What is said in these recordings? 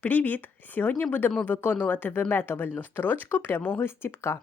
Привіт! Сьогодні будемо виконувати виметувальну строчку прямого стіпка.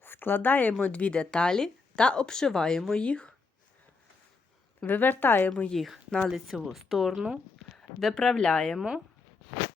Складаємо дві деталі та обшиваємо їх. Вивертаємо їх на лицеву сторону, виправляємо.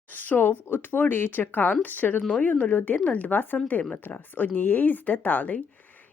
Шов утворюючи кант шириною 0,1-0,2 см з однієї з деталей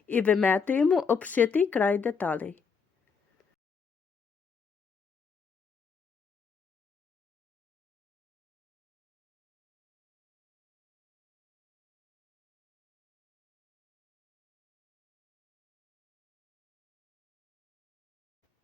і виметуємо обшитий край деталей.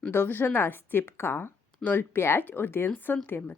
Довжина стіпка 0,5-1 см.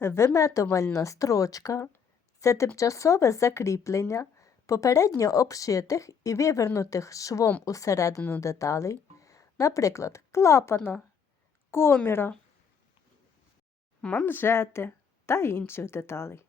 Виметувальна строчка це тимчасове закріплення попередньо обшитих і вивернутих швом усередину деталей, наприклад, клапана, коміра, манжети та інших деталей.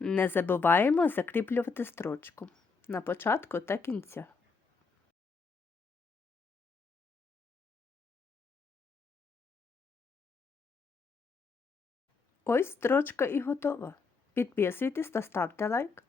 Не забуваємо закріплювати строчку на початку та кінця. Ось строчка і готова. Підписуйтесь та ставте лайк.